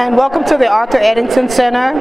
and welcome to the Arthur Edington Center.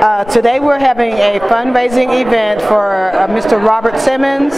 Uh, today we're having a fundraising event for uh, Mr. Robert Simmons,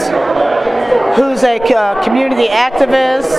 who's a uh, community activist,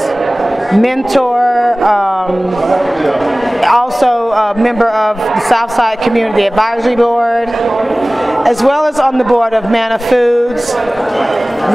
mentor, um, also a member of the Southside Community Advisory Board, as well as on the board of Manna Foods,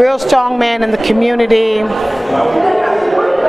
real strong man in the community,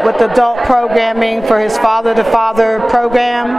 with adult programming for his Father to Father program.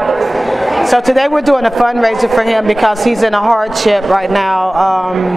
So today we're doing a fundraiser for him because he's in a hardship right now um,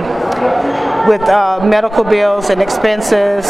with uh, medical bills and expenses.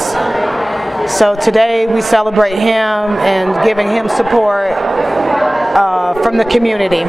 So today we celebrate him and giving him support uh, from the community.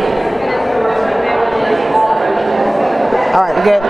All right, good.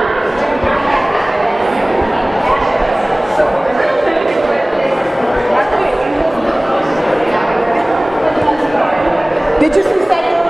Did you see Samuel?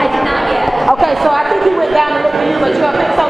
I did not yet. Okay, so I think he went down to look for you, but you're up there. So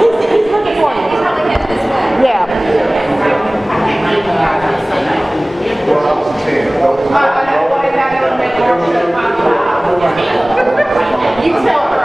he's, he's looking for you. He's probably headed this way. Yeah. You tell her.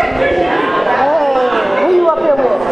Hey, who you up here with?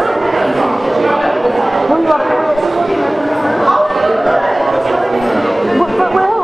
Who you up here with? With, with, with who?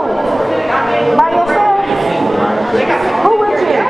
By yourself? Who with you?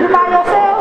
You by yourself?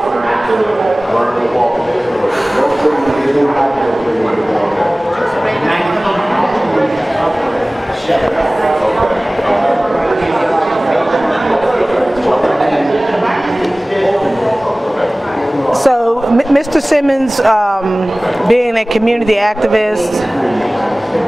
So, Mr. Simmons, um, being a community activist,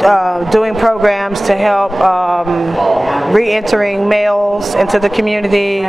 uh, doing programs to help um, re-entering males into the community,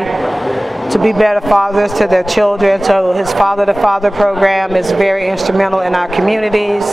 to be better fathers to their children. So his Father to Father program is very instrumental in our communities,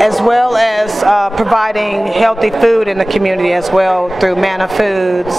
as well as uh, providing healthy food in the community as well through Manna Foods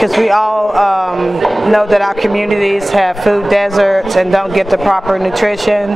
because we all um, know that our communities have food deserts and don't get the proper nutrition.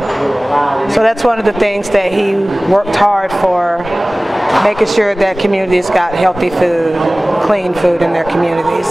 So that's one of the things that he worked hard for, making sure that communities got healthy food, clean food in their communities.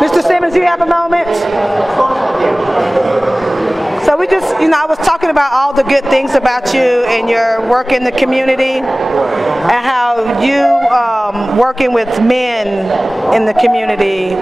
Mr. Simmons, you have a moment? We just, you know, I was talking about all the good things about you and your work in the community and how you um, working with men in the community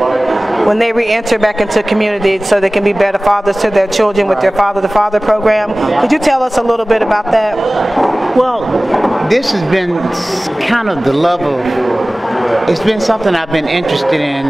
when they re-enter back into community so they can be better fathers to their children with their Father to Father program. Could you tell us a little bit about that? Well, this has been kind of the love of, it's been something I've been interested in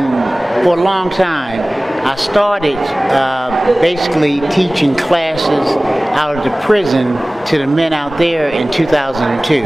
for a long time. I started uh, basically teaching classes out of the prison to the men out there in 2002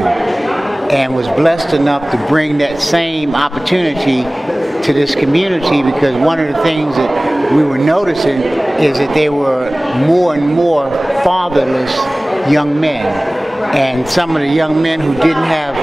and was blessed enough to bring that same opportunity to this community because one of the things that we were noticing is that there were more and more fatherless young men. And some of the young men who didn't have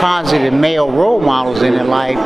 positive male role models in their life,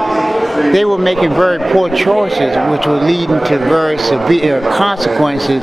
they were making very poor choices, which were leading to very severe consequences.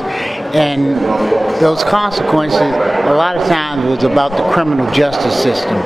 And those consequences, a lot of times, was about the criminal justice system.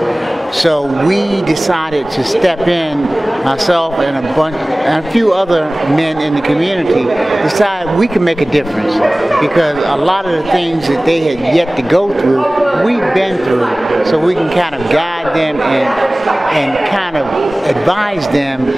So we decided to step in, myself and a bunch, and a few other men in the community, decided we can make a difference because a lot of the things that they had yet to go through, we've been through, so we can kind of guide them and and kind of advise them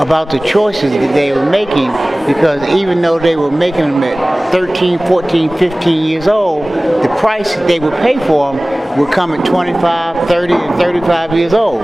about the choices that they were making because even though they were making them at 13, 14, 15 years old, the price that they would pay for them would come at 25, 30, and 35 years old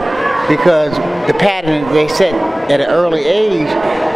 because the pattern they set at an early age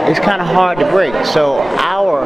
is kind of hard to break. So our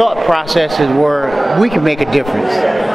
thought processes were we can make a difference.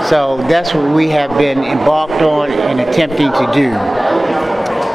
So that's what we have been embarked on and attempting to do.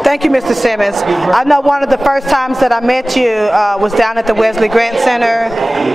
Thank you, Mr. Simmons. I know one of the first times that I met you uh, was down at the Wesley Grant Center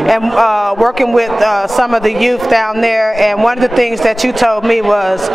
and uh, working with uh, some of the youth down there. And one of the things that you told me was,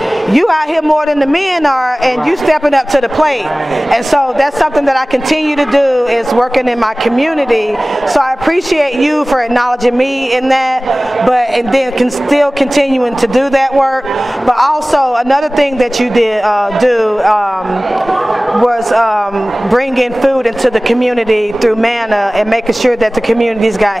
you out here more than the men are, and you stepping up to the plate. And so that's something that I continue to do is working in my community. So I appreciate you for acknowledging me in that, but and then can still continuing to do that work. But also another thing that you did uh, do. Um, was um, bringing food into the community through Manna and making sure that the communities got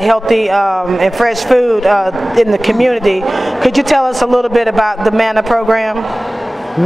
healthy um, and fresh food uh, in the community. Could you tell us a little bit about the Manna program?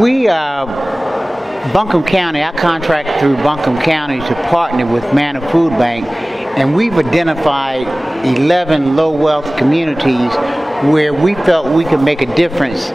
We, uh, Buncombe County, I contract through Buncombe County to partner with Manna Food Bank, and we've identified 11 low wealth communities where we felt we could make a difference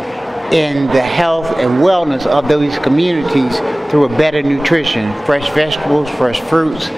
in the health and wellness of those communities through a better nutrition, fresh vegetables, fresh fruits,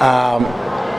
um,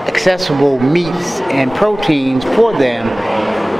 accessible meats and proteins for them.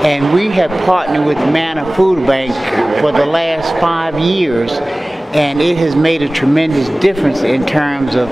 And we have partnered with Manna Food Bank for the last five years, and it has made a tremendous difference in terms of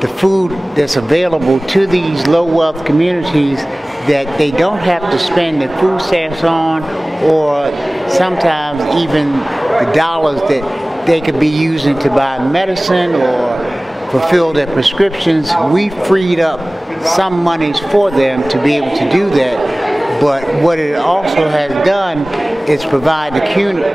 the food that's available to these low wealth communities that they don't have to spend the food stamps on or sometimes even the dollars that they could be using to buy medicine or fulfill their prescriptions. We freed up some monies for them to be able to do that. But what it also has done is provide the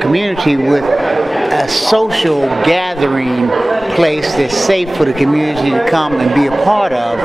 community with a social gathering place that's safe for the community to come and be a part of.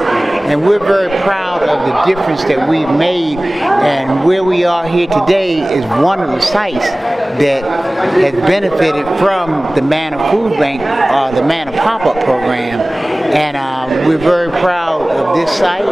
And we're very proud of the difference that we've made. And where we are here today is one of the sites that has benefited from the Manna Food Bank, uh, the Manna Pop-Up Program. And uh, we're very proud of this site,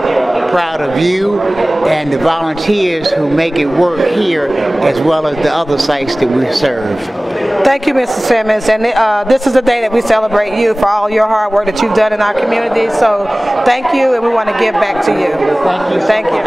proud of you, and the volunteers who make it work here, as well as the other sites that we serve. Thank you, Mr. Simmons. And uh, this is the day that we celebrate you for all your hard work that you've done in our community. So thank you, and we want to give back to you. Thank you. Thank you.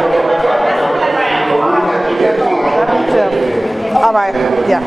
All right. Yeah.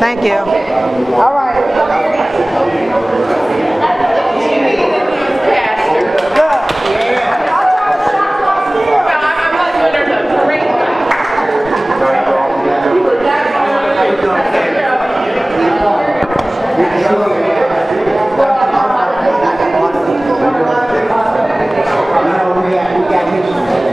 Thank you. All right.